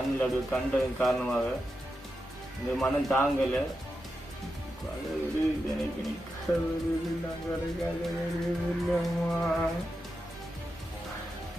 கண்ணில் அது கண்டதன் காரணமாக இந்த மனம் தாங்கலை. கடவுளே, எனக்கு நீ கடவுளே, நான் கடவுளே,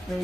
நீ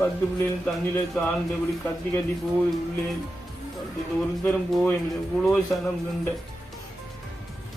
பத்து பிள்ளைங்க தண்ணியில் தாழ்ந்து இப்படி கத்தி கத்தி போய் உள்ளே. பத்து ஒருத்தரும் போவேன் இவ்வளோ சனம் நின்ற.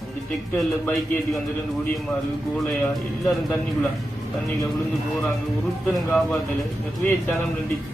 இந்த டிக்டர்ல பைக் ஏற்றி வந்துட்டு இந்த குடியமாறு கோலையா எல்லாரும் தண்ணிக்குள்ள. தண்ணியில் விழுந்து போகிறாங்க ஒருத்தரும் காப்பாற்றலை நிறைய ஜனம் நின்றுச்சு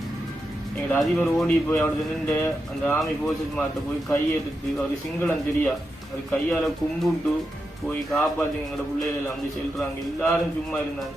எங்களோட அதிபர் ஓடி போய் அவரது நின்று அந்த ஆமி போலீஸ் மாட்ட போய் கையெடுத்து அவர் சிங்களம் தெரியா? அவர் கையால் கும்பிட்டு போய் காப்பாற்றி எங்களோட பிள்ளைகள் வந்து செல்கிறாங்க எல்லாரும் சும்மா இருந்தாங்க.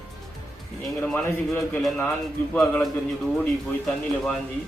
எங்களோட மனசு கிழக்கல நான் துப்பா களை தெரிஞ்சுட்டு ஓடி போய் தண்ணியில் பாஞ்சி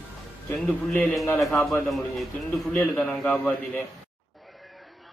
ரெண்டு பிள்ளைகளை என்னால் காப்பாற்ற முடிஞ்சது. ரெண்டு பிள்ளைகளை தான் நான் காப்பாற்றினேன்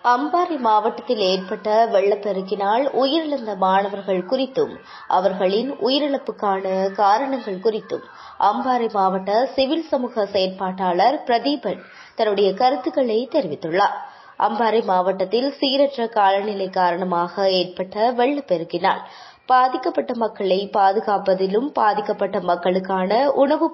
அம்பாறை மாவட்டத்தில் ஏற்பட்ட வெள்ளப்பெருக்கினால் உயிரிழந்த மாணவர்கள் குறித்தும் அவர்களின் உயிரிழப்புக்கான காரணங்கள் குறித்தும் அம்பாறை மாவட்ட சிவில் சமூக செயற்பாட்டாளர் பிரதீபன் தன்னுடைய கருத்துக்களை தெரிவித்துள்ளார். அம்பாறை மாவட்டத்தில் சீரற்ற காலநிலை காரணமாக ஏற்பட்ட வெள்ளப்பெருக்கினால் பாதிக்கப்பட்ட மக்களை பாதுகாப்பதிலும் பாதிக்கப்பட்ட மக்களுக்கான உணவுப்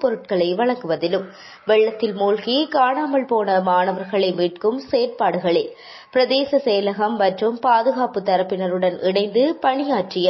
பொருட்களை வழங்குவதிலும். வெள்ளத்தில் மூழ்கி காணாமல் போன மாணவர்களை மீட்கும் செயற்பாடுகளில் பிரதேச செயலகம் மற்றும் பாதுகாப்பு தரப்பினருடன் இணைந்து பணியாற்றிய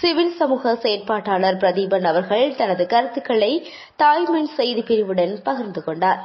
சிவில் சமூக செயற்பாட்டாளர் பிரதீபன் அவர்கள் தனது கருத்துக்களை தாய்மண் செய்தி பிரிவுடன் பகிர்ந்து கொண்டார்.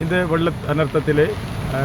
இந்த வெள்ள அனர்த்தத்திலே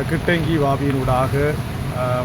கிட்டங்கி வாவியினூடாக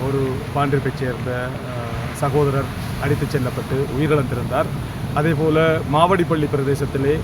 ஒரு பாண்டிருப்பைச் சேர்ந்த சகோதரர் அடித்துச் செல்லப்பட்டு உயிரிழந்திருந்தார். அதேபோல மாவடிப்பள்ளி பிரதேசத்திலே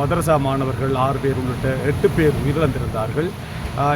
மதரசா மாணவர்கள் ஆறு பேர் உள்ளிட்ட எட்டு பேர் உயிரிழந்திருந்தார்கள்.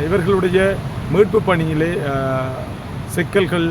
இவர்களுடைய மீட்பு பணியிலே சிக்கல்கள்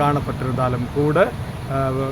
காணப்பட்டிருந்தாலும் கூட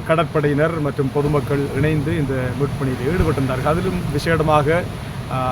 கடற்படையினர் மற்றும் பொதுமக்கள் இணைந்து இந்த மீட்பு பணியில் ஈடுபட்டிருந்தார்கள். அதிலும் விசேடமாக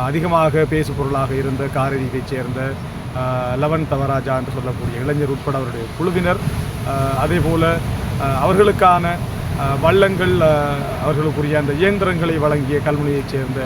அதிகமாக பேசு பொருளாக இருந்த காரணியைச் சேர்ந்த லவன் தவராஜா என்று சொல்லக்கூடிய இளைஞர் உட்பட அவருடைய குழுவினர் அதேபோல் அதேபோல அவர்களுக்கான வள்ளங்கள் அவர்களுக்குரிய அந்த இயந்திரங்களை வழங்கிய கல்முனையைச் சேர்ந்த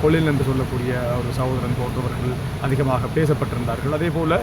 கொள்ளில் என்று சொல்லக்கூடிய ஒரு சகோதரன் போன்றவர்கள் அதிகமாக பேசப்பட்டிருந்தார்கள். அதே போல்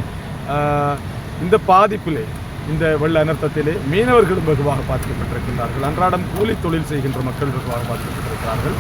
இந்த பாதிப்பிலே இந்த வெள்ள அனர்த்தத்திலே மீனவர்களும் வெகுவாக பாதிக்கப்பட்டிருக்கின்றார்கள். அன்றாடம் கூலி தொழில் செய்கின்ற மக்கள் வெகுவாக பாதிக்கப்பட்டிருக்கிறார்கள்.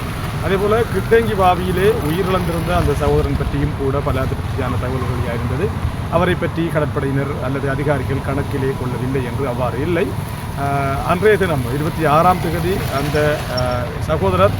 அதேபோல் கிட்டங்கி வாவியிலே உயிரிழந்திருந்த அந்த சகோதரன் பற்றியும் கூட பல அதிருப்தியான தகவல்கள் இருந்தது. அவரை பற்றி கடற்படையினர் அல்லது அதிகாரிகள் கணக்கிலே கொள்ளவில்லை என்று அவ்வாறு இல்லை. அன்றைய தினம் இருபத்தி ஆறாம் தேதி அந்த சகோதரர்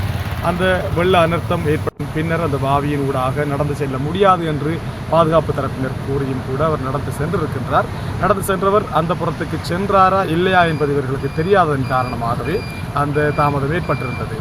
அந்த வெள்ள அனர்த்தம் ஏற்படும் பின்னர் அந்த வாவியின் ஊடாக நடந்து செல்ல முடியாது என்று பாதுகாப்பு தரப்பினர் கூறியும் கூட அவர் நடந்து சென்றிருக்கின்றார். நடந்து சென்றவர் அந்த புறத்துக்கு சென்றாரா இல்லையா என்பது இவர்களுக்கு தெரியாததன் காரணமாகவே அந்த தாமதம் ஏற்பட்டிருந்தது.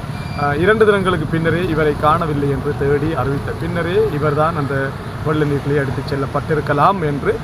இரண்டு தினங்களுக்கு பின்னரே இவரை காணவில்லை என்று தேடி அறிவித்த பின்னரே இவர்தான் அந்த வெள்ள நீட்டிலே அடித்துச் செல்லப்பட்டிருக்கலாம் என்று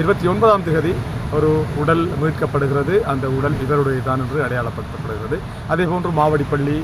இருபத்தி ஒன்பதாம் தேதி ஒரு உடல் மீட்கப்படுகிறது. அந்த உடல் இவருடையதான் என்று அடையாளப்படுத்தப்படுகிறது. அதே போன்று மாவடிப்பள்ளி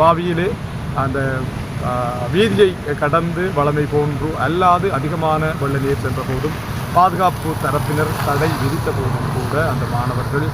வாவியிலே அந்த வீதியை கடந்து வளமை போன்று அல்லாது அதிகமான வெள்ள நீர் சென்ற போதும் பாதுகாப்பு தரப்பினர் தடை விதித்த போதும் கூட அந்த மாணவர்கள்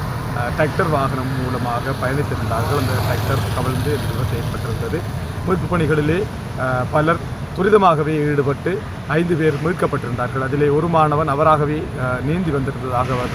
டிராக்டர் வாகனம் மூலமாக பயணித்திருந்தார்கள் அந்த டிராக்டர் கவிழ்ந்து விபத்து ஏற்பட்டிருந்தது. மீட்பு பணிகளிலே பலர் துரிதமாகவே ஈடுபட்டு ஐந்து பேர் மீட்கப்பட்டிருந்தார்கள். அதிலே ஒரு மாணவன் அவராகவே நீந்தி வந்திருந்ததாக அவர்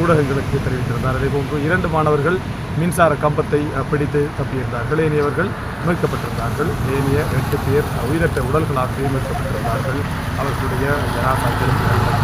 ஊடகங்களுக்கு தெரிவித்திருந்தார். அதேபோன்று இரண்டு மாணவர்கள் மின்சார கம்பத்தை பிடித்து தப்பியிருந்தார்கள். ஏனையவர்கள் மீட்கப்பட்டிருந்தார்கள். ஏனைய எட்டு பேர் உயிரற்ற உடல்களாகவே மீட்கப்பட்டிருந்தார்கள். அவர்களுடைய ஜனாசாக்கள்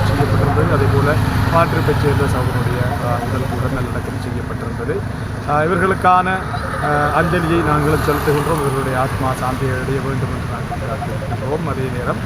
செய்யப்பட்டிருந்தது. அதேபோல பாட்டிருப்பைச் சேர்ந்த சகோதரனுடைய உடல் கூட நல்லடக்கம் செய்யப்பட்டிருந்தது. இவர்களுக்கான அஞ்சலியை நாங்களும் செலுத்துகின்றோம். இவர்களுடைய ஆத்மா சாந்தியை அடைய வேண்டும் என்று நாங்கள் அதே நேரம்.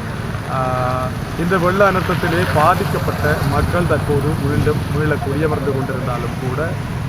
ஆஹ், இந்த வெள்ள அனர்த்தத்திலே பாதிக்கப்பட்ட மக்கள் தற்போது மீண்டும் மீள குடியமர்ந்து கொண்டிருந்தாலும் கூட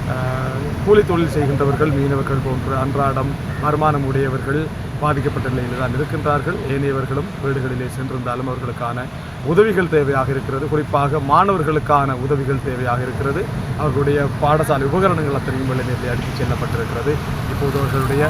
ஆஹ், கூலி தொழில் செய்கின்றவர்கள் மீனவர்கள் போன்ற அன்றாடம் வருமானம் உடையவர்கள் பாதிக்கப்பட்ட நிலையில் தான் இருக்கின்றார்கள் ஏனையவர்களும் வீடுகளிலே சென்றிருந்தாலும் அவர்களுக்கான உதவிகள் தேவையாக இருக்கிறது. குறிப்பாக மாணவர்களுக்கான உதவிகள் தேவையாக இருக்கிறது. அவர்களுடைய பாடசாலை உபகரணங்கள் அத்தனையும் வெள்ளநீரிலே அடித்துச் செல்லப்பட்டிருக்கிறது. இப்போது அவர்களுடைய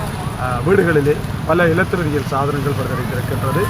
வீடுகளிலே பல இலத்திரவியல் சாதனங்கள் வருகிறது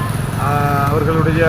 அவர்களுடைய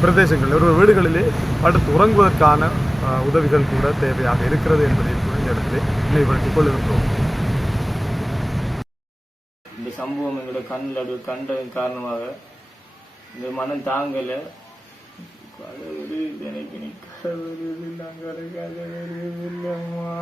பிரதேசங்கள் ஒரு வீடுகளிலே படுத்து உறங்குவதற்கான உதவிகள் கூட தேவையாக இருக்கிறது என்பதை கூட இந்த இடத்திலே நினைவுபடுத்திக் கொள்கின்றோம் சம்பவம் எங்களோட கண்ணில் அப்படி கண்டதன் காரணமாக இந்த மனம் தாங்கலை. கடவுளே, எனக்கு நீ கடவுளே, நான் கடவுளே, இல்லைம்மா.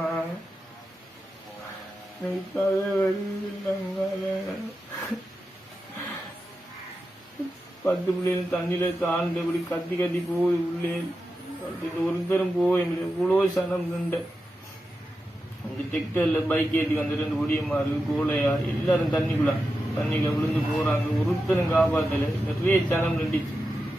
நினைக்காத வருதில்லைங்கால பத்து பிள்ளைங்க தண்ணியில தாழ்ந்து இப்படி கத்தி கத்தி போய் உள்ளே. ஒருத்தரும் போய் இவ்வளோ சனம் நின்ற அந்த டெக்டரில் பைக் ஏற்றி வந்து ரெண்டு கோலையா எல்லாரும் தண்ணிக்குள்ள தண்ணியில் விழுந்து போகிறாங்க ஒருத்தரும் காப்பாற்றலை நிறைய ஜனம் நின்றுச்சு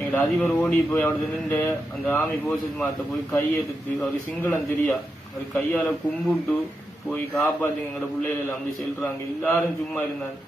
எங்களோட அதிபர் ஓடி போய் அவரது நின்று அந்த ஆமை போலீஸ் மாத்த போய் கையெடுத்து அவர் சிங்களம் தெரியா? அவர் கையால் கும்பிட்டு போய் காப்பாற்றி எங்களோட பிள்ளைகள் அப்படி செல்றாங்க. எல்லாரும் சும்மா இருந்தாங்க.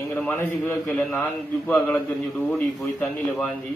எங்களோட மனசு கேட்கல. நான் துப்பா களை தெரிஞ்சுட்டு ஓடி போய் தண்ணியில் வாஞ்சி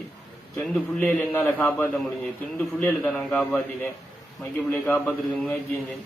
ரெண்டு பிள்ளைகளை என்னால் காப்பாற்ற முடிஞ்சது. ரெண்டு பிள்ளைகளை தான் நான் காப்பாற்றினேன் மைக்க பிள்ளையை காப்பாற்றுறதுக்கு முயற்சி செஞ்சேன்.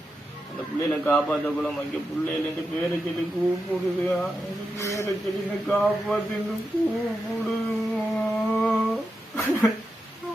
அந்த பிள்ளையில காப்பாத்த கூட மைக்க பிள்ளைகள் என்ற பேரை சொல்லி கூப்பிடுது எங்க பேரை சொல்லி காப்பாத்தின்னு கூப்பிடுதுமா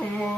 அம்மா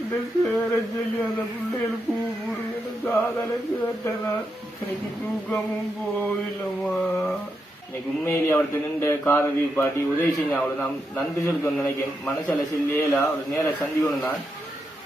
இந்த பேரை சொல்லி அந்த பிள்ளையில கூப்பிடுது எனக்கு காதல கேட்டனா. எனக்கு தூக்கமும் போயில்லம்மா. இன்னைக்கு உண்மையிலேயே அவர்கிட்ட நின்று காரதி பாட்டி உதவி செஞ்ச அவளை நான் நன்றி செலுத்தணும்னு நினைக்கிறேன். மனசால செல்லையில அவர் நேர சந்திக்கணும் நான்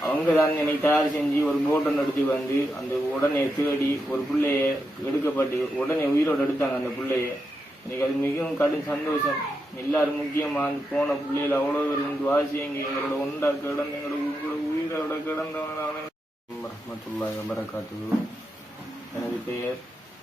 அவங்க தான் எனக்கு தயார் செஞ்சு ஒரு போட்டை நடத்தி வந்து அந்த உடனே தேடி ஒரு பிள்ளைய எடுக்கப்பட்டு உடனே உயிரோடு எடுத்தாங்க அந்த பிள்ளைய. எனக்கு அது மிகவும் கடும் சந்தோஷம். எல்லாரும் முக்கியமா அந்த போன பிள்ளைகள் அவ்வளோ இருந்து வந்து வாசிங்க எங்களோட ஒன்றா கிடந்து எங்களோட உயிரோட கிடந்தவனான ரஹமத்துல்லா வபரகாத்து எனது பெயர்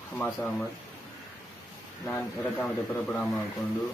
ஹமாஸ் அகமது நான் இறக்காமத்தை பிறப்படாமல் கொண்டு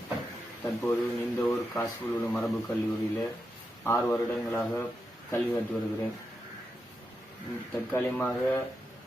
தற்போது இந்த ஒரு காசுபுல் மரபு கல்லூரியில் ஆறு வருடங்களாக கல்வி கற்று வருகிறேன். தற்காலிகமாக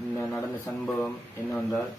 இந்த நடந்த சம்பவம் என்னவென்றால்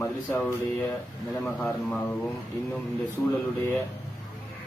மதுரிசாவுடைய நிலைமை காரணமாகவும் இன்னும் இந்த சூழலுடைய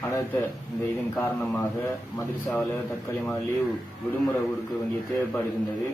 அனர்த்த இந்த இதன் காரணமாக மதுரிசாவில் தற்காலிகமாக லீவ் விடுமுறை கொடுக்க வேண்டிய தேவைப்பாடு இருந்தது.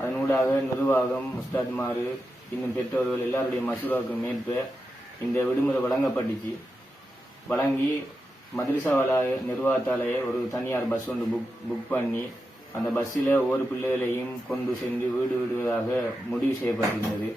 அதனூடாக நிர்வாகம் முஸ்தாத்மாறு இன்னும் பெற்றோர்கள் எல்லாருடைய மசூராவுக்கும் மேற்ப இந்த விடுமுறை வழங்கப்பட்டுச்சு. வழங்கி மதுரசாவால நிர்வாகத்தாலேயே ஒரு தனியார் பஸ் ஒன்று புக் புக் பண்ணி அந்த பஸ்ஸில் ஒவ்வொரு பிள்ளைகளையும் கொண்டு சென்று வீடு விடுவதாக முடிவு செய்யப்பட்டிருந்தது.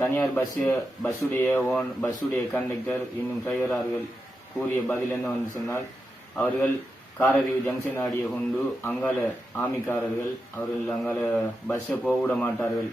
தனியார் பஸ் பஸ்ஸுடைய ஓன் பஸ்ஸுடைய கண்டக்டர் இன்னும் டிரைவரார்கள் கூறிய பதில் என்ன வந்து சொன்னால் அவர்கள் காரறிவு ஜங்ஷன் ஆடிய கொண்டு அங்கால ஆமிக்காரர்கள் அவர்கள் அங்கால பஸ்ஸை போகவிட மாட்டார்கள்.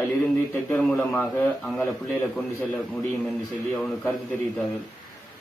அதிலிருந்து டெக்டர் மூலமாக அங்கால பிள்ளைகளை கொண்டு செல்ல முடியும் என்று சொல்லி அவங்க கருத்து தெரிவித்தார்கள்.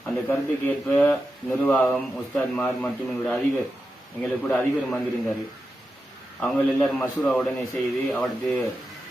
அந்த கருத்துக்கு ஏற்ப நிர்வாகம் உஸ்தாத்மார் மற்றும் எங்களுடைய அதிபர் எங்களுக்கு கூட அதிபர் வந்திருந்தார். அவங்க எல்லாரும் மசூரா உடனே செய்து அவருக்கு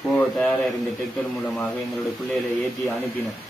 போக தயாராக இருந்த டெக்டர் மூலமாக எங்களுடைய பிள்ளைகளை ஏற்றி அனுப்பினோம்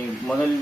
எங்க முதல்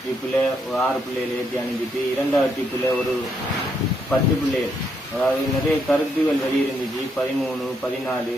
ட்ரிப்பில் ஒரு ஆறு பிள்ளைகளை ஏற்றி அனுப்பிட்டு இரண்டாவது ட்ரிப்பில் ஒரு பத்து பிள்ளைகள். அதாவது நிறைய கருத்துகள் வெளியிருந்துச்சு. பதிமூணு பதினாலு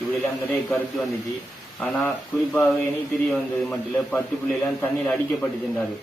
இப்படிலாம் நிறைய கருத்து வந்துச்சு. ஆனால் குறிப்பாக இனி தெரிய வந்தது மட்டும் இல்லை பத்து பிள்ளைலாம் தண்ணியில் அடிக்கப்பட்டு சென்றார்கள்.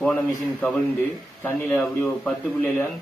போன மிஷின் கவிழ்ந்து தண்ணியில் அப்படி ஒரு பத்து பிள்ளைகள்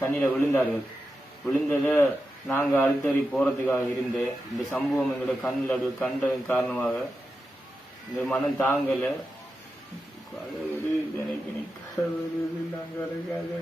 தண்ணியில் விழுந்தார்கள். விழுந்ததை நாங்கள் அடுத்தறி போகிறதுக்காக இருந்து இந்த சம்பவம் எங்களோட கண்ணில் அப்படி கண்டதன் காரணமாக இந்த மனம் தாங்கலை. கதை எனக்கு நீ கதை நாங்கள் கதை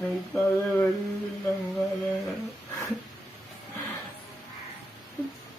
நீ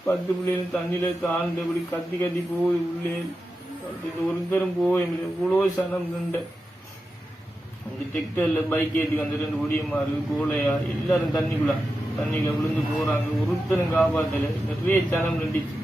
பத்து பிள்ளைகள் தண்ணியில் தாழ்ந்து இப்படி கத்தி கத்தி போய் உள்ளே அது ஒருத்தரும் போய் இவ்வளோ சனம் நின்ற. அந்த டெக்டர்ல பைக் ஏற்றி வந்து ரெண்டு பொடியமாரு கோலையா எல்லாரும் தண்ணிக்குள்ள தண்ணிக்குள்ள விழுந்து போகிறாங்க ஒருத்தரும் காப்பாற்றலை நிறைய சனம் நின்றுச்சு.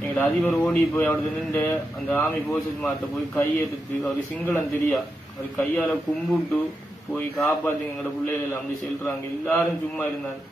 எங்களோட அதிபர் ஓடி போய் அவரது நின்று அந்த ஆமி போலீஸ் மாத்த போய் கையெடுத்து அவர் சிங்களம் தெரியா? அவர் கையால் கும்பிட்டு போய் காப்பாத்தி எங்களோட பிள்ளைகள் அப்படி செல்றாங்க. எல்லாரும் சும்மா இருந்தாங்க.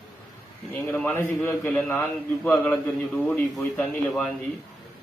எங்களோட மனசு கேட்கல நான் துப்பா களை தெரிஞ்சுட்டு ஓடி போய் தண்ணியில் பாஞ்சி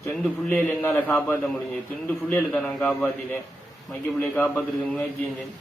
ரெண்டு பிள்ளைகள் என்னால காப்பாற்ற முடிஞ்சது. ரெண்டு பிள்ளைகளை தான் நான் காப்பாத்தினேன். மைக்க பிள்ளையை காப்பாத்துறதுக்கு முயற்சி செஞ்சேன்.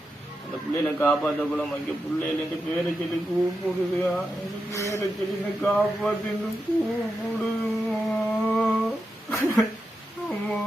அந்த பிள்ளைகளை காப்பாற்ற போல மைக்க பிள்ளைகள் என்ற பேரை சொல்லி கூப்பிடுதா. எங்க பேரை சொல்லி காப்பாத்தின்னு கூப்பிடுதுமா அம்மா.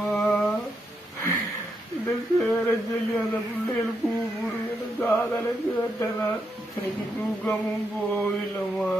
இந்த பேரை சொல்லி அந்த பிள்ளைகள் கூப்பிடுது. எனக்கு காதல கேட்டனா. எனக்கு தூக்கமும் போயில்லம்மா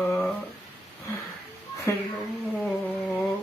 என்னமோ.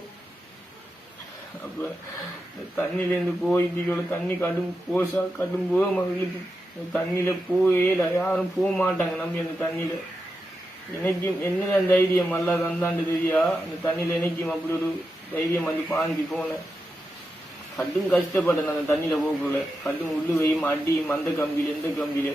அப்ப தண்ணியிலேருந்து போய் இப்படியோட தண்ணி கடும் போசா கடும் போக மகளுக்கு தண்ணியில் தண்ணியில போயே யாரும் போக மாட்டாங்க நம்பி அந்த தண்ணியில. என்னைக்கும் என்ன அந்த தைரியம் நல்லா தந்தாண்டு தெரியா? அந்த தண்ணியில என்னைக்கும் அப்படி ஒரு தைரியம் வந்து பாஞ்சு போனேன். கடும் கஷ்டப்பட்டேன் அந்த தண்ணியில போகக்குள்ள. கடும் உள்ளு வெயும் அடியும் அந்த கம்பியில எந்த கம்பியில.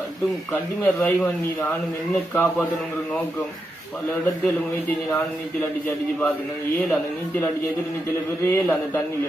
கடும் கடுமை ட்ரை நீ நானும் என்ன காப்பாற்றணுங்கிற நோக்கம். பல இடத்துல முயற்சி நீ நானும் நீச்சல் அடிச்சு அடிச்சு பார்த்துனேன் ஏழு அந்த நீச்சல் அடிச்சு எதிர் நீச்சல் பெரிய அந்த தண்ணியில.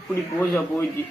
இப்படி போச்சா போயிடுச்சு.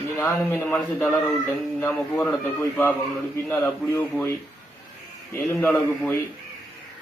இனி நானும் என்ன மனசு தளர விட்டேன். நம்ம போற இடத்த போய் பார்ப்போம். பின்னால் அப்படியோ போய் எலுந்தளவுக்கு போய்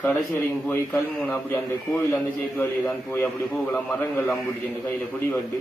கடைசி வரைக்கும் போய் கல்மூன் அப்படி அந்த கோவில் அந்த சேத்து வழியை தான் போய் அப்படி போகலாம். மரங்கள் அம்பிடிச்சு இந்த கையில கொடி வட்டு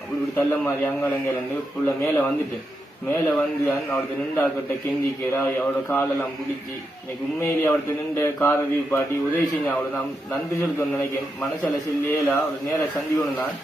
அப்படி இப்படி தள்ள மாதிரி அங்காளங்க புள்ள மேலே வந்துட்டு மேல வந்து அவர்கிட்ட நின்று அவர்கிட்ட கெஞ்சிக்கிறா அவளோட காலெல்லாம் பிடிச்சி. எனக்கு உண்மையிலேயே அவளுக்கு நின்று காரதி பாட்டி உதவி செஞ்சு அவளை நான் நன்றி செலுத்தணும்னு நினைக்கிறேன். மனசில் செல்லையில அவர் நேரம் சந்திக்கணும் தான்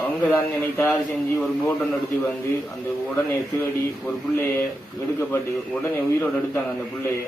அவங்க தான் எனக்கு தயார் செஞ்சு ஒரு போட்டன் எடுத்து வந்து அந்த உடனே தேடி ஒரு பிள்ளைய எடுக்கப்பட்டு உடனே உயிரோடு எடுத்தாங்க அந்த பிள்ளைய.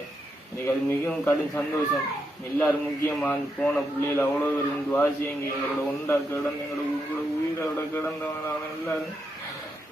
எனக்கு அது மிகவும் கடும் சந்தோஷம். எல்லாரும் முக்கியமா அந்த போன பிள்ளைகள் அவ்வளோ பேர் வந்து எங்களோட உண்டா கிடந்து எங்களோட உங்களோட உயிரோட கிடந்தவன் அவன் எல்லாரும்.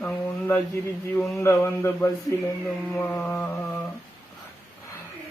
நான் உண்டா சிரிச்சு உண்டா வந்த பஸ்ஸில் இருந்தோம்மா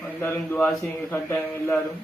எல்லாரும் துவாசிங்க கட்டாயம் எல்லாரும்.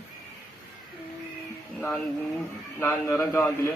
நான் நான் இறக்காமத்தில்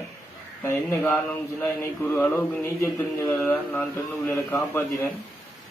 நான் என்ன காரணம் சொன்னால் இன்னைக்கு ஒரு அளவுக்கு நீச்சல் தெரிஞ்சதால் தான் நான் பெண்ணு பிள்ளைகளை காப்பாற்றினேன்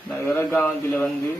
நான் இறக்காமத்தில் வந்து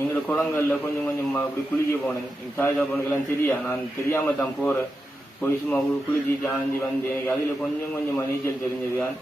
எங்களோட குளங்களில் கொஞ்சம் கொஞ்சமாக அப்படி குளிக்க போனேன். எங்க தாய் தகப்பனுக்கெல்லாம் தெரியா? நான் தெரியாமல் தான் போகிறேன் போய் சும்மா குளிச்சு சாஞ்சி வந்து எனக்கு அதில் கொஞ்சம் கொஞ்சமாக நீச்சல் தெரிஞ்சது தான்.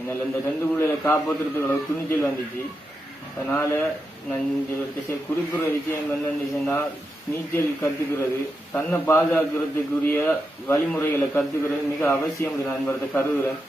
என்னால் இந்த ரெண்டு பிள்ளைகளை காப்பாற்றுறதுக்கு அளவு துணிச்சல் வந்துச்சு. அதனால நான் இந்த திசை- குறிப்பிடுற விஷயம் என்னன்னு நீச்சல் கத்துக்கிறது தன்னை பாதுகாக்கிறதுக்குரிய வழிமுறைகளை கத்துக்கிறது மிக அவசியம் நான் வரதை கருதுகிறேன்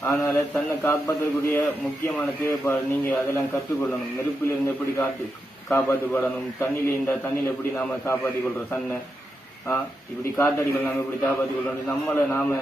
அதனால தன்னை காப்பாற்றக்கூடிய முக்கியமான தேவைப்பாடு நீங்க அதெல்லாம் கற்றுக்கொள்ளணும் நெருப்பில் இருந்து எப்படி காத்து காப்பாற்றப்படணும் தண்ணியில இருந்தால் தண்ணியில எப்படி நாம காப்பாற்றிக் கொள்றோம் தன்னை? இப்படி காத்தடிகள் நம்ம இப்படி காப்பாற்றிக் கொள்ளணும் நம்மளை நாம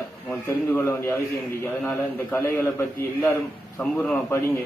தெரிந்து கொள்ள வேண்டிய அவசியம் இருக்கு. அதனால இந்த கலைகளை பத்தி எல்லாரும் சம்பூர்ணமா படிங்க.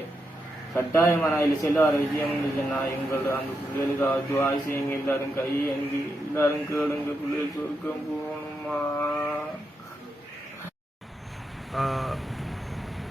கட்டாயமா நான் இதுல செல்ல வர விஷயம் இருந்துச்சுன்னா எங்களோட அந்த பிள்ளைகளுக்கு அது ஆசைங்க எல்லாரும் கை அனுப்பி எல்லாரும் கேளுங்க பிள்ளைகள் சொர்க்கம் போகணுமா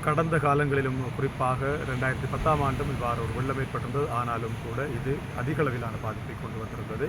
கடந்த காலங்களிலும் குறிப்பாக ரெண்டாயிரத்தி பத்தாம் ஆண்டும் இவ்வாறு ஒரு வெள்ளம் ஏற்பட்டிருந்தது. ஆனாலும் கூட இது அதிக அளவிலான பாதிப்பை கொண்டு வந்திருந்தது.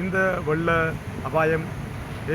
இந்த வெள்ள அபாயம்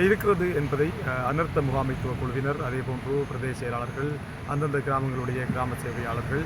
இருக்கிறது என்பதை அனர்த்த முகாமைத்துவ குழுவினர் அதேபோன்று பிரதேச செயலாளர்கள் அந்தந்த கிராமங்களுடைய கிராம சேவையாளர்கள்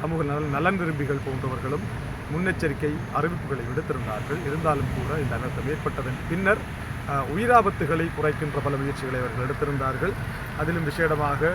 சமூக நலன் நலன் விரும்பிகள் போன்றவர்களும் முன்னெச்சரிக்கை அறிவிப்புகளை விடுத்திருந்தார்கள். இருந்தாலும் கூட இந்த அனர்த்தம் ஏற்பட்டதன் பின்னர் உயிராபத்துகளை குறைக்கின்ற பல முயற்சிகளை அவர்கள் எடுத்திருந்தார்கள். அதிலும் விசேடமாக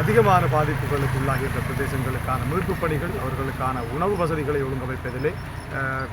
அதிகமான பாதிப்புகளுக்கு உள்ளாகின்ற பிரதேசங்களுக்கான மீட்புப் பணிகள் அவர்களுக்கான உணவு வசதிகளை ஒழுங்கமைப்பதிலே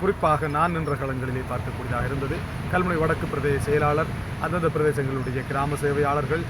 குறிப்பாக நான் நின்ற களங்களிலே பார்க்கக்கூடியதாக இருந்தது. கல்முனை வடக்கு பிரதேச செயலாளர் அந்தந்த பிரதேசங்களுடைய கிராம சேவையாளர்கள்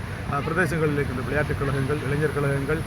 பிரதேசங்களில் இருக்கின்ற விளையாட்டுக் கழகங்கள் இளைஞர் கழகங்கள்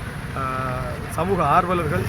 சமூக ஆர்வலர்கள்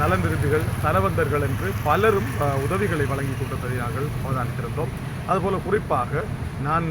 நலன் விரும்பிகள் தரவந்தர்கள் என்று பலரும் உதவிகளை வழங்கி கொடுத்ததை நாங்கள் அவதானித்திருந்தோம். அதுபோல் குறிப்பாக நான்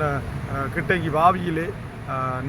கிட்டங்கி வாவியிலே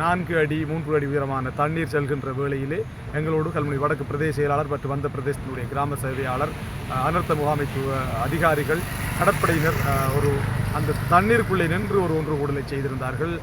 நான்கு அடி மூன்று அடி உயரமான தண்ணீர் செல்கின்ற வேளையிலே எங்களோடு கல்முனை வடக்கு பிரதேச செயலாளர் மற்றும் வந்த பிரதேசத்தினுடைய கிராம சேவையாளர் அனர்த்த முகாமைத்துவ அதிகாரிகள் கடற்படையினர் ஒரு அந்த தண்ணீருக்குள்ளே நின்று ஒரு ஒன்று கூடலை செய்திருந்தார்கள்.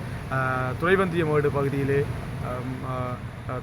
துறைவந்தியமேடு பகுதியிலே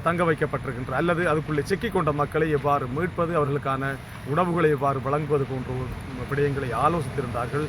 தங்க வைக்கப்பட்டிருக்கின்ற அல்லது அதுக்குள்ளே சிக்கிக் கொண்ட மக்களை எவ்வாறு மீட்பது அவர்களுக்கான உணவுகளை எவ்வாறு வழங்குவது போன்ற விடயங்களை ஆலோசித்திருந்தார்கள்.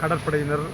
கடற்படையினர்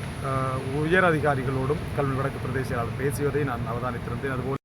உயர் அதிகாரிகளோடும் கல்வி வடக்கு பிரதேச பேசியதை நான் அவதானித்திருந்தேன். அதுபோல்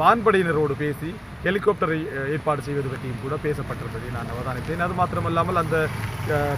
வான்படையினரோடு பேசி ஹெலிகாப்டரை ஏற்பாடு செய்வது பற்றியும் கூட பேசப்பட்டிருப்பதை நான் அவதானித்தேன். அது மாத்திரமல்லாமல் அந்த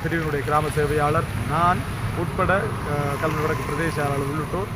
பிரிவினுடைய கிராம சேவையாளர் நான் உட்பட கல்வி வடக்கு பிரதேச உள்ளிட்டோர்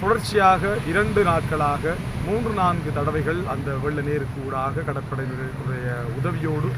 தொடர்ச்சியாக இரண்டு நாட்களாக மூன்று நான்கு தடவைகள் அந்த வெள்ள நீருக்கு ஊடாக கடற்படையினருடைய உதவியோடு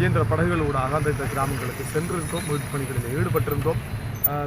இயந்திர படகுகள் ஊடாக அந்த இந்த கிராமங்களுக்கு சென்றிருந்தோம். மீட்பு பணிகளில் ஈடுபட்டிருந்தோம்.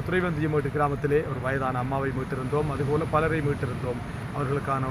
துறைவந்தியம் வீட்டு கிராமத்திலே ஒரு வயதான அம்மாவை மீட்டிருந்தோம். அதுபோல பலரை மீட்டிருந்தோம். அவர்களுக்கான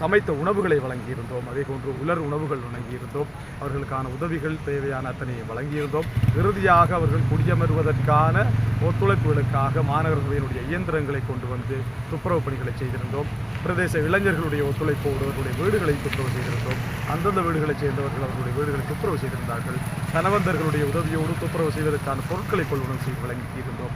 சமைத்த உணவுகளை வழங்கியிருந்தோம். அதே போன்று உலர் உணவுகள் வழங்கியிருந்தோம். அவர்களுக்கான உதவிகள் தேவையான அத்தனையை வழங்கியிருந்தோம். இறுதியாக அவர்கள் குடியமர்வதற்கான ஒத்துழைப்புகளுக்காக மாநகர சபையினுடைய இயந்திரங்களை கொண்டு வந்து துப்புரவு பணிகளை செய்திருந்தோம். பிரதேச இளைஞர்களுடைய ஒத்துழைப்போடு அவர்களுடைய வீடுகளை துப்புரவு செய்திருந்தோம். அந்தந்த வீடுகளைச் சேர்ந்தவர்கள் அவர்களுடைய வீடுகளை துப்புரவு செய்திருந்தார்கள். தனவந்தர்களுடைய உதவியோடு துப்புரவு செய்வதற்கான பொருட்களை கொள்வனம் செய்து வழங்கியிருந்தோம்.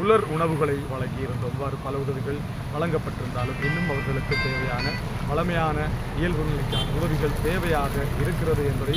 உலர் உணவுகளை வழங்கியிருந்தோம். இவ்வாறு பல உதவிகள் வழங்கப்பட்டிருந்தாலும் இன்னும் அவர்களுக்கு தேவையான வளமையான இயல்பு நிலைக்கான உதவிகள் தேவையாக இருக்கிறது என்பதை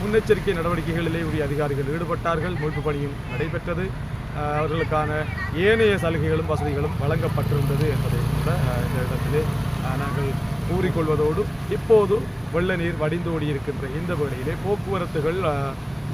முன்னெச்சரிக்கை நடவடிக்கைகளிலே உரிய அதிகாரிகள் ஈடுபட்டார்கள். மீட்பு பணியும் நடைபெற்றது. அவர்களுக்கான ஏனைய சலுகைகளும் வசதிகளும் வழங்கப்பட்டிருந்தது என்பதை கூட இந்த இடத்திலே நாங்கள் கூறிக்கொள்வதோடு இப்போது வெள்ள நீர் வடிந்தோடி இருக்கின்ற இந்த வேளையிலே போக்குவரத்துகள்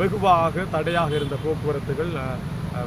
வெகுவாக தடையாக இருந்த போக்குவரத்துகள்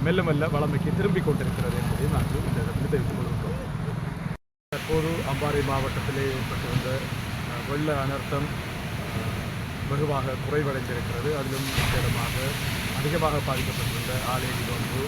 மெல்ல மெல்ல வளமைக்கு திரும்பிக் கொண்டிருக்கிறது என்பதையும் நாங்கள் இந்த இடத்தில் தெரிவித்துக் கொள்கின்றோம். தற்போது அம்பாறை மாவட்டத்திலே ஏற்பட்டு வந்த வெள்ள அனர்த்தம் வெகுவாக குறைவடைந்திருக்கிறது. அதிலும் முக்கியமாக அதிகமாக பாதிக்கப்பட்டிருந்த ஆலேரி ஒன்று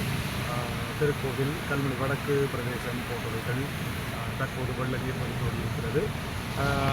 திருக்கோவில் கல்முனை வடக்கு பிரதேசம் போன்றவைகள் தற்போது வெள்ள நீர் வடிந்தோடி இருக்கிறது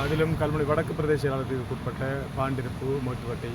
அதிலும் கல்முனை வடக்கு பிரதேச செயலாளருக்கு உட்பட்ட பாண்டிருப்பு மேட்டுவட்டை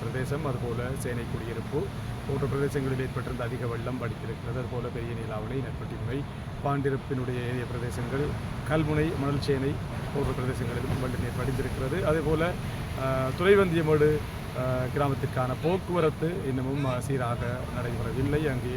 பிரதேசம் அதுபோல சேனை குடியிருப்பு போன்ற பிரதேசங்களில் ஏற்பட்டிருந்த அதிக வெள்ளம் வடித்திருக்கிறது அதுபோல பெரிய நீலாவணை நட்பட்டிமுனை பாண்டிருப்பினுடைய ஏரிய பிரதேசங்கள் கல்முனை மணல்சேனை போன்ற பிரதேசங்களிலும் வெள்ள நீர் வடிந்திருக்கிறது. அதேபோல துறைவந்தியமேடு கிராமத்திற்கான போக்குவரத்து இன்னமும் சீராக நடைபெறவில்லை. அங்கே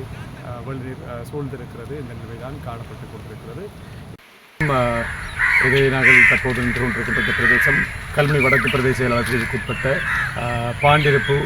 வெள்ளநீர் சூழ்ந்திருக்கிறது. இந்த நிலைதான் காணப்பட்டு கொண்டிருக்கிறது. இதை நாங்கள் தற்போது நின்று கொண்டிருக்கின்ற பிரதேசம். கல்முனை வடக்கு பிரதேச செயலாளர்களுக்கு உட்பட்ட பாண்டிருப்பு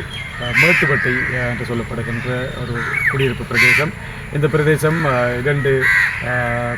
மேட்டுப்பட்டை என்று சொல்லப்படுகின்ற ஒரு குடியிருப்பு பிரதேசம். இந்த பிரதேசம் இரண்டு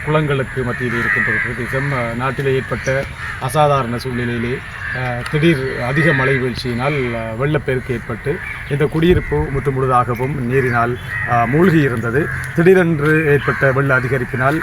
குளங்களுக்கு மத்தியில் இருக்கின்ற ஒரு பிரதேசம். நாட்டில் ஏற்பட்ட அசாதாரண சூழ்நிலையிலே திடீர் அதிக மழை வீழ்ச்சியினால் வெள்ளப்பெருக்கு ஏற்பட்டு இந்த குடியிருப்பு முற்று முழுதாகவும் நீரினால் மூழ்கி இருந்தது. திடீரென்று ஏற்பட்ட வெள்ள அதிகரிப்பினால்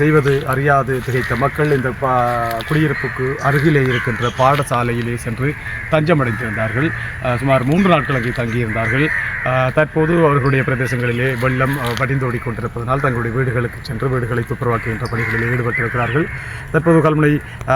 செய்வது அறியாது திகைத்த மக்கள் இந்த பா குடியிருப்புக்கு அருகிலே இருக்கின்ற பாடசாலையிலே சென்று தஞ்சமடைந்திருந்தார்கள். சுமார் மூன்று நாட்களுக்கு அங்கே தங்கியிருந்தார்கள். தற்போது அவர்களுடைய பிரதேசங்களிலே வெள்ளம் அஹ், வடிந்தோடி கொண்டிருப்பதனால் தங்களுடைய வீடுகளுக்கு சென்று வீடுகளை துப்புரவாக்குகின்ற பணிகளில் ஈடுபட்டிருக்கிறார்கள். தற்போது கல்முனை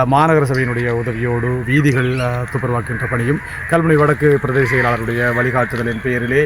மாநகர சபையினுடைய உதவியோடு வீதிகள் துப்புரவாக்குகின்ற பணியும் கல்முனை வடக்கு பிரதேச செயலாளருடைய வழிகாட்டுதலின் பெயரிலே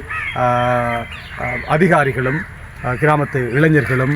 அதிகாரிகளும் கிராமத்து இளைஞர்களும்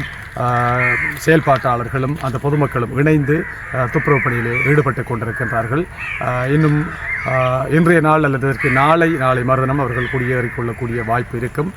செயல்பாட்டாளர்களும் அந்த பொதுமக்களும் இணைந்து துப்புரவு பணியிலே ஈடுபட்டு கொண்டிருக்கின்றார்கள். இன்னும் இன்றைய நாள் அல்லது இதற்கு நாளை நாளை மறுதினம் அவர்கள் குடியேறிக் கொள்ளக்கூடிய வாய்ப்பு இருக்கும்.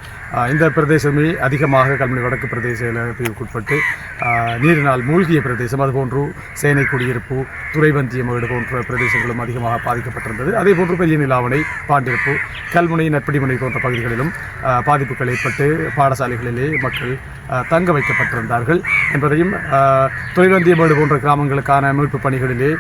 இந்த பிரதேசமே அதிகமாக கல்முனை வடக்கு பிரதேச பிரிவுக்குட்பட்டு நீரினால் மூழ்கிய பிரதேசம். அதுபோன்று சேனை குடியிருப்பு துறைவந்தியமேடு போன்ற பிரதேசங்களும் அதிகமாக பாதிக்கப்பட்டிருந்தது. அதே போன்று பெரிய நிலாவணை பாண்டிருப்பு கல்முனை நற்படிமுனை போன்ற பகுதிகளிலும் பாதிப்புகள் ஏற்பட்டு பாடசாலைகளிலே மக்கள் தங்க வைக்கப்பட்டிருந்தார்கள் என்பதையும் அஹ், துறைவந்தியமேடு போன்ற கிராமங்களுக்கான மீட்பு பணிகளிலே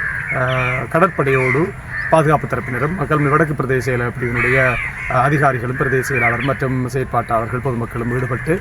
கடற்படையோடு பாதுகாப்பு தரப்பினரும் மக்கள் வடக்கு பிரதேச செயலர் அதிகாரிகளும் பிரதேச செயலாளர் மற்றும் செயற்பாட்டாளர்கள் பொதுமக்களும் ஈடுபட்டு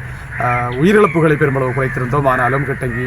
உயிரிழப்புகளை பெருமளவு குறைத்திருந்தோம். ஆனாலும் கிட்டங்கி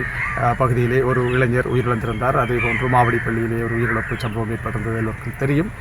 பகுதியிலே ஒரு இளைஞர் உயிரிழந்திருந்தார். அதே போன்று மாவடி பள்ளியிலே ஒரு உயிரிழப்பு சம்பவம் ஏற்பட்டிருந்தது எல்லோருக்கும் தெரியும்.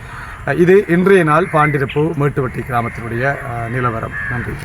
இது இன்றைய நாள் பாண்டிருப்பு மேட்டுவட்டி கிராமத்தினுடைய நிலவரம். நன்றி.